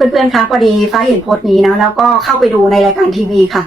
เพื่อนๆคะพอดีฟ้าเห็นโพสต์นี้นะแล้วก็เข้าไปดูในรายการทีวีค่ะ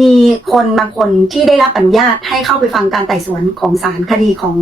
มีคนบางคนที่ได้รับอนุญาตให้เข้าไปฟังการไต่สวนของศาลคดีของ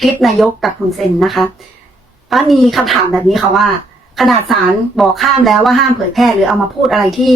คลิปนายกกับคุณเซนนะคะฟ้ามีคำถามแบบนี้ค่ะว่า ขนาดศาลบอกห้ามแล้วว่าห้ามเผยแพร่หรือเอามาพูดอะไรที่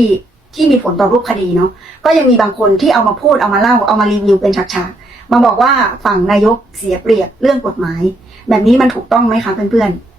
ที่มีผลต่อรูปคดีเนาะก็ยังมีบางคนที่เอามาพูดเอามาเล่าเอามารีวิวเป็นฉากๆมาบอกว่าฝั่งนายกเสียเปรียบเรื่องกฎหมาย แบบนี้มันถูกต้องไหมคะเพื่อนๆ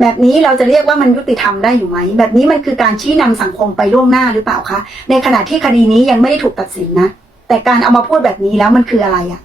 แบบนี้เราจะเรียกว่ามันยุติธรรมได้อยู่ไหม แบบนี้มันคือการชี้นำสังคมไปล่วงหน้าหรือเปล่าคะ ในขณะที่คดีนี้ยังไม่ได้ถูกตัดสินนะ แต่การเอามาพูดแบบนี้แล้วมันคืออะไรอะ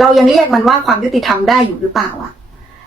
เรายังเรียกมันว่าความยุติธรรมได้อยู่หรือเปล่าอะ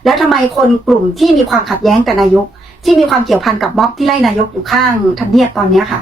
แล้วทำไมคนกลุ่มที่มีความขัดแย้งกับนายก ที่มีความเกี่ยวพันกับม็อบที่ไล่นายกอยู่ข้างทำเนียบตอนนี้ค่ะ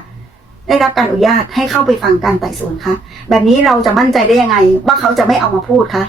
ได้รับการอนุญาตให้เข้าไปฟังการไต่สวนคะ แบบนี้เราจะมั่นใจได้ยังไง ว่าเขาจะไม่เอามาพูดคะ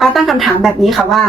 อาตั้งคำถามแบบนี้ค่ะว่า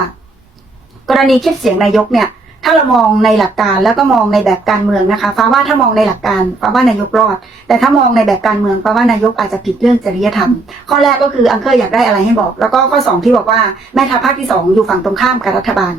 กรณีคลิปเสียงนายกเนี่ย ถ้าเรามองในหลักการแล้วก็มองในแบบการเมืองนะคะฟ้าว่าถ้ามองในหลักการฟ้าว่านายกรอด แต่ถ้ามองในแบบการเมืองฟ้าว่านายกอาจจะผิดเรื่องจริยธรรม ข้อแรกก็คืออังเคอร์อยากได้อะไรให้บอก แล้วก็ข้อสองที่บอกว่าแม่ทัพภาคที่สองอยู่ฝั่งตรงข้ามกับรัฐบาล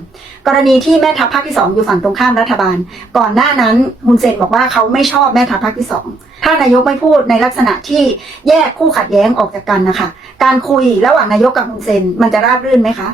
กรณีที่แม่ทัพภาคที่สองอยู่ฝั่งตรงข้ามรัฐบาล ก่อนหน้านั้นฮุนเซนบอกว่าเขาไม่ชอบแม่ทัพภาคที่สองถ้านายกไม่พูดในลักษณะที่แยกคู่ขัดแย้งออกจากกันนะคะการคุยระหว่างนายกกับฮุนเซนมันจะราบรื่นไหมคะ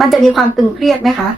มันจะมีความตึงเครียดไหมคะ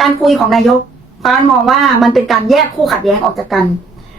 การคุยของนายกฟ้านมองว่ามันเป็นการแยกคู่ขัดแย้งออกจากกัน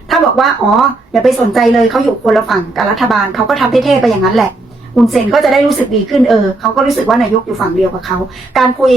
ถ้าบอกว่าอ๋ออย่าไปสนใจเลยเขาอยู่คนละฝั่งกับรัฐบาลเขาก็ทำเท่ๆไปอย่างนั้นแหละฮุนเซนก็จะได้รู้สึกดีขึ้นเออเขาก็รู้สึกว่านายกอยู่ฝั่งเดียวกับเขาการคุย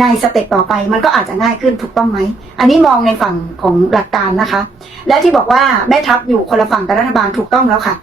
ในสเต็ปต่อไปมันก็อาจจะง่ายขึ้นถูกต้องไหม อันนี้มองในฝั่งของหลักการนะคะ และที่บอกว่าแม่ทัพอยู่คนละฝั่งกับรัฐบาลถูกต้องแล้วค่ะ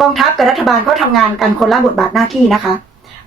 กองทัพกับรัฐบาลเขาทำงานกันคนละบทบาทหน้าที่นะคะ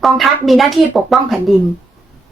กองทัพมีหน้าที่ปกป้องแผ่นดิน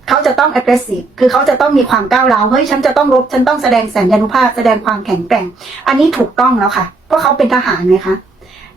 เขาจะต้อง aggressive คือเขาจะต้องมีความก้าวร้าว เฮ้ย ฉันจะต้องรบ ฉันต้องแสดงแสนยานุภาพ แสดงความแข็งแกร่ง อันนี้ถูกต้องแล้วค่ะ เพราะเขาเป็นทหารไงคะ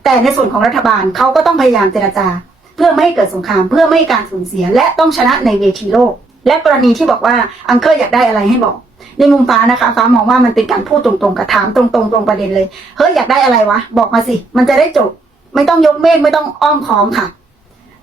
แต่ในส่วนของรัฐบาลเขาก็ต้องพยายามเจรจา เพื่อไม่ให้เกิดสงคราม เพื่อไม่ให้การสูญเสีย และต้องชนะในเวทีโลก และกรณีที่บอกว่าอังเคิลอยากได้อะไรให้บอก ในมุมฟ้านะคะ ฟ้ามองว่ามันเป็นการพูดตรงๆกับถามตรงๆ ตรงประเด็นเลย เฮ้ย อยากได้อะไรวะ บอกมาสิ มันจะได้จบ ไม่ต้องยกเมฆไม่ต้องอ้อมค้อมค่ะ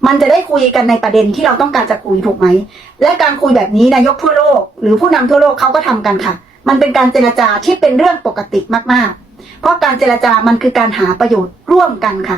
มันจะได้คุยกันในประเด็นที่เราต้องการจะคุยถูกไหม และการคุยแบบนี้นายกทั่วโลก หรือผู้นำทั่วโลกเขาก็ทำกันค่ะ มันเป็นการเจรจาที่เป็นเรื่องปกติมากๆ เพราะการเจรจามันคือการหาประโยชน์ร่วมกันค่ะ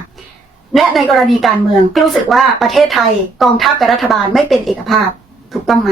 และในกรณีการเมืองรู้สึกว่าประเทศไทยกองทัพกับรัฐบาลไม่เป็นเอกภาพ ถูกต้องไหม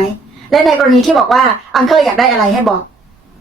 และในกรณีที่บอกว่าอังเคอร์อยากได้อะไรให้บอก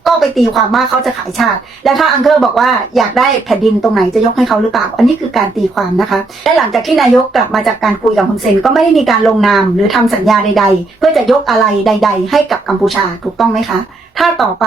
ก็ไปตีความว่าเขาจะขายชาติ แล้วถ้าอังเคอร์บอกว่าอยากได้แผ่นดินตรงไหนจะยกให้เขาหรือเปล่า อันนี้คือการตีความนะคะ และหลังจากที่นายกกลับมาจากการคุยกับฮุนเซนก็ไม่ได้มีการลงนามหรือทำสัญญาใด ๆ เพื่อจะยกอะไรใด ๆ ให้กับกัมพูชาถูกต้องไหมคะ ถ้าต่อไป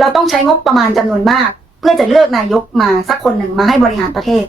เราต้องใช้งบประมาณจำนวนมาก เพื่อจะเลือกนายกมาสักคนหนึ่งมาให้บริหารประเทศ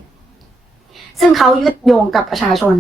ซึ่งเขายึดโยงกับประชาชน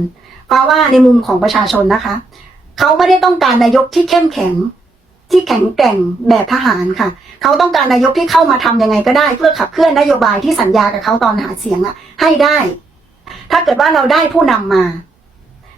เพราะว่าในมุมของประชาชนนะคะ เขาไม่ได้ต้องการนายกที่เข้มแข็ง ที่แข็งแกร่งแบบทหารค่ะ เขาต้องการนายกที่เข้ามาทำยังไงก็ได้ เพื่อขับเคลื่อนนโยบายที่สัญญากับเขาตอนหาเสียงอะให้ได้ ถ้าเกิดว่าเราได้ผู้นำมา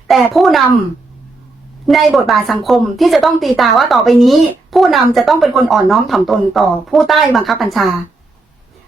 แต่ผู้นำในบทบาทสังคมที่จะต้องตีตาว่าต่อไปนี้ ผู้นำจะต้องเป็นคนอ่อนน้อมถ่อมตนต่อผู้ใต้บังคับบัญชา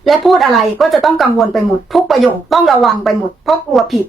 และพูดอะไรก็จะต้องกังวลไปหมด ทุกประโยคต้องระวังไปหมดเพราะกลัวผิด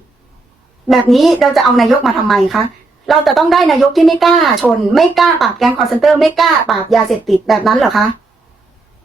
แบบนี้เราจะเอานายกมาทำไมคะ เราจะต้องได้นายกที่ไม่กล้าชน ไม่กล้าปราบแก๊งคอร์เซนเตอร์ไม่กล้าปราบยาเสพติดแบบนั้นเหรอคะ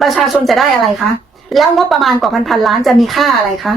ประชาชนจะได้อะไรคะแล้วงบประมาณกว่าพันพันล้านจะมีค่าอะไรคะ